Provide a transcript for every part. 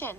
watching.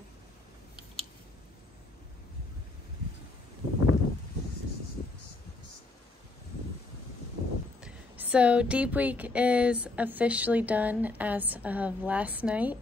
So Deep Week is officially done as of last night.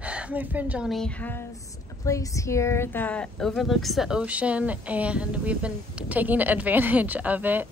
My friend Johnny has a place here that overlooks the ocean and we've been taking advantage of it.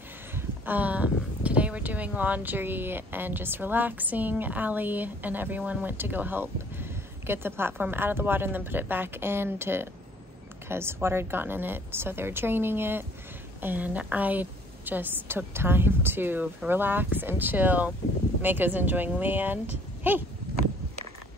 Um, today we're doing laundry and just relaxing. Allie and everyone went to go help get the platform out of the water and then put it back in to because water had gotten in it so they were draining it and I just took time to relax and chill. Mako's enjoying land. Hey,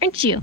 aren't you?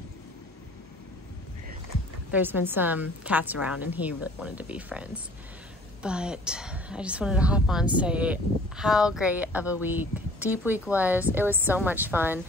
There's been some cats around and he really wanted to be friends. But I just wanted to hop on and say how great of a week Deep Week was. It was so much fun.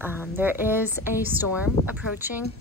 Um, there is a storm approaching.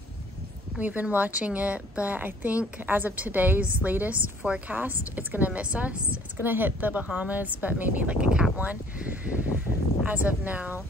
We've been watching it, but I think as of today's latest forecast, it's gonna miss us. It's gonna hit the Bahamas, but maybe like a Cat 1 as of now.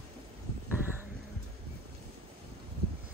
Um,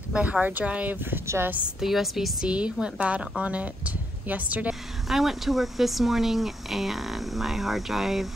my hard drive just, the USB-C went bad on it yesterday. I went to work this morning and my hard drive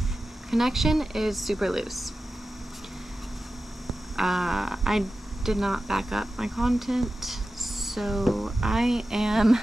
connection is super loose. Uh, I did not back up my content, so I am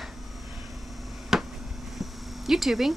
YouTubing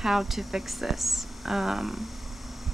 how to fix this. Um,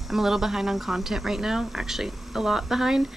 I'm a little behind on content right now, actually a lot behind,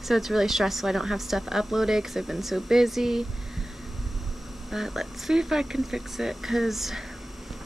so it's really stressful. I don't have stuff uploaded because I've been so busy. But let's see if I can fix it because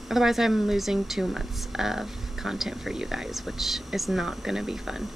otherwise I'm losing two months of content for you guys, which is not going to be fun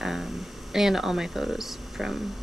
um, and all my photos from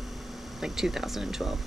like 2012.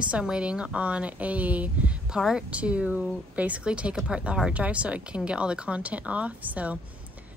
So I'm waiting on a part to basically take apart the hard drive so I can get all the content off. So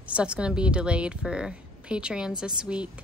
stuff's gonna be delayed for Patreons this week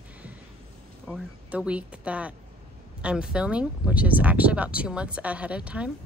or the week that I'm filming, which is actually about two months ahead of time.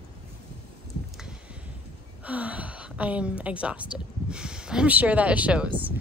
I am exhausted. I'm sure that shows.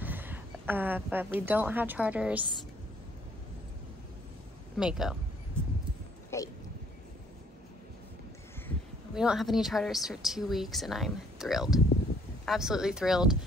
Uh, but we don't have charters. Mako. Hey. We don't have any charters for two weeks and I'm thrilled. Absolutely thrilled.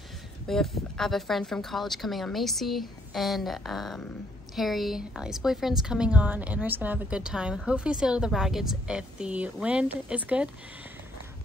We have, I have a friend from college coming on Macy and um, Harry, Allie's boyfriend's coming on and we're just gonna have a good time. Hopefully sail to the Raggeds if the wind is good.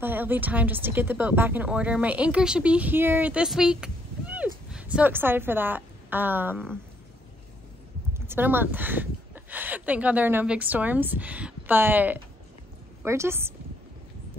But it'll be time just to get the boat back in order. My anchor should be here this week so excited for that. Um, it's been a month. Thank God there are no big storms, but we're just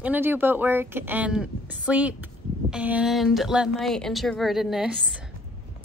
gonna do boat work and sleep and let my introvertedness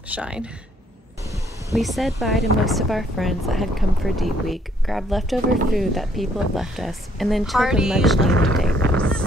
shine. We said bye to most of our friends that had come for Deep Week, grabbed leftover food that people had left us, and then took a much needed day rest.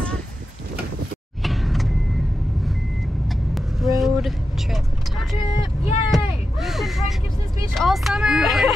Road trip trip. Yay! We've been trying to get to this beach all summer. Here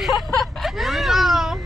we go.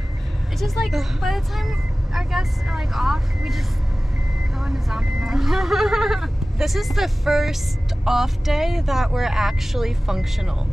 It's just like by the time our guests are like off, we just go into zombie mode. this is the first off day that we're actually functional.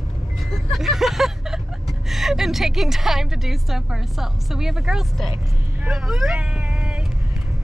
and taking time to do stuff for ourselves. So we have a girls' day. Girls' day.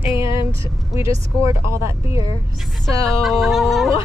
And we just scored all that beer. So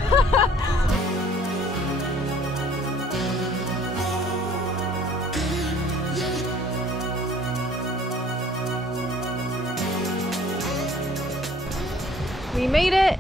We made it.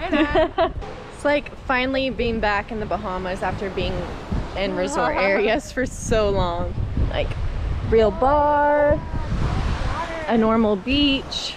Made it. it's like finally being back in the Bahamas after being in resort uh-huh. areas for so long. Like real bar, a normal beach.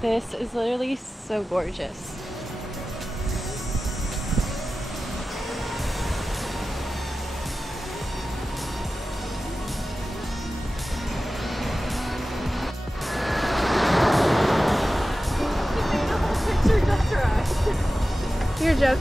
This is literally so gorgeous.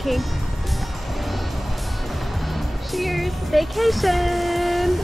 You're. Cheers. Vacation.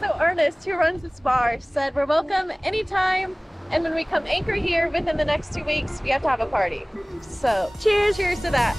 so Ernest, who runs this bar, said we're welcome anytime. And when we come anchor here within the next two weeks, we have to have a party. So cheers, cheers to that.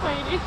Fighting.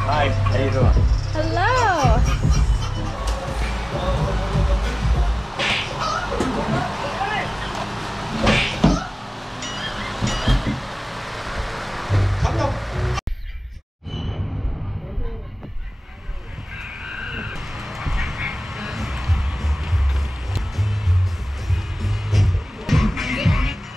Hi, how you doing? Hello.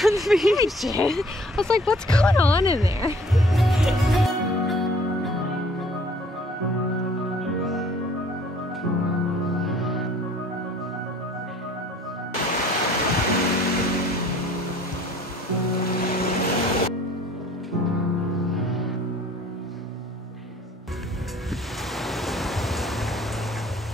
From the beach? I did. I was like, what's going on in there?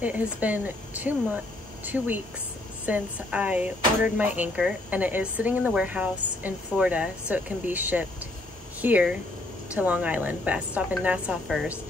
It has been two months, two weeks since I ordered my anchor, and it is sitting in the warehouse in Florida, so it can be shipped here to Long Island. But I stop in Nassau first,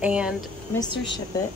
and Mr. Ship It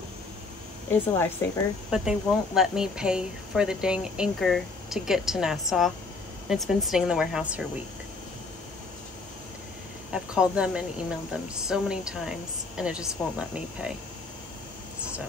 is a lifesaver, but they won't let me pay for the dang anchor to get to Nassau. And it's been sitting in the warehouse for a week. I've called them and emailed them so many times, and it just won't let me pay. So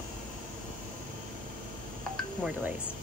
more delays.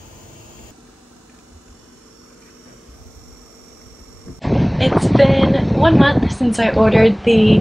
It's been one month since I ordered the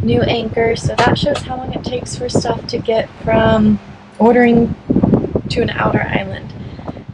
new anchor, so that shows how long it takes for stuff to get from ordering to an outer island.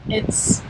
It's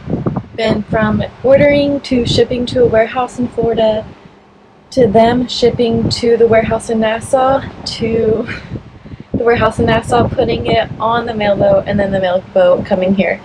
been from ordering to shipping to a warehouse in Florida to them shipping to the warehouse in Nassau to the warehouse in Nassau, putting it on the mail boat, and then the mail boat coming here.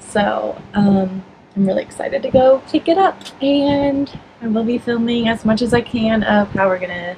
So um, I'm really excited to go pick it up, and I will be filming as much as I can of how we're gonna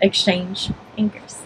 exchange anchors.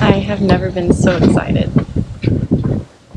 I have never been so excited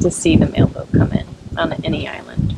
to see the mailboat come in on any island.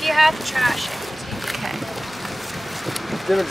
You have trash. Okay.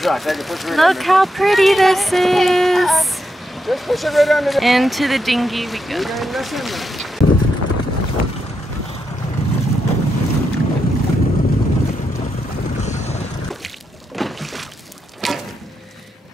Give it a shot. Take it, push it right Look how pretty this is! Just push it right under there. Into the dinghy we go. You're gonna mess in there.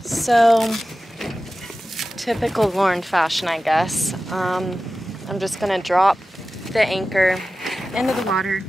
So, typical Lauren fashion, I guess. Um, I'm just gonna drop the anchor into the water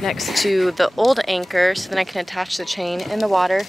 next to the old anchor so then I can attach the chain in the water.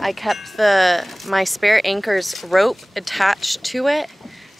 I kept the my spare anchor's rope attached to it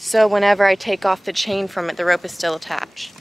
so whenever I take off the chain from it, the rope is still attached.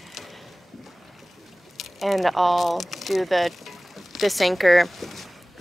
And I'll do the this anchor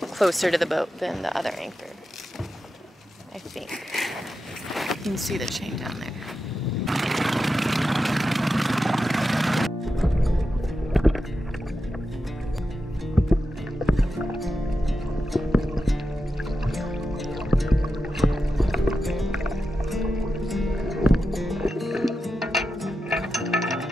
closer to the boat than the other anchor. I think. You can see the chain down there.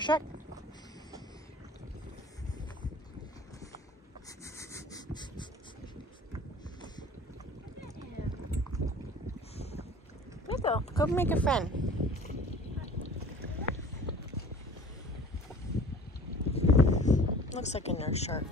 Nurse Shark. Go, go make a friend. Looks like a nurse shark.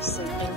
Sleeping.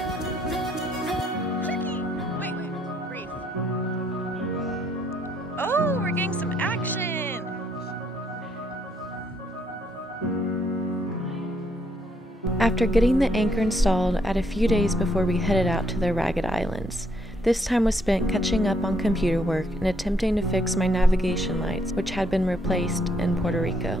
After getting the anchor installed at a few days before we headed out to the Ragged Islands, this time was spent catching up on computer work and attempting to fix my navigation lights, which had been replaced in Puerto Rico.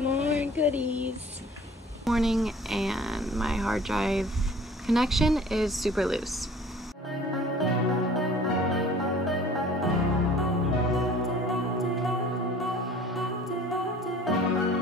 More goodies. Morning and my hard drive connection is super loose.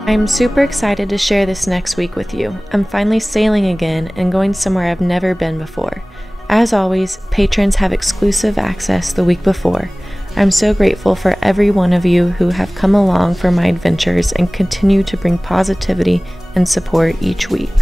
I'm super excited to share this next week with you. I'm finally sailing again and going somewhere I've never been before. As always, patrons have exclusive access the week before. I'm so grateful for every one of you who have come along for my adventures and continue to bring positivity and support each week.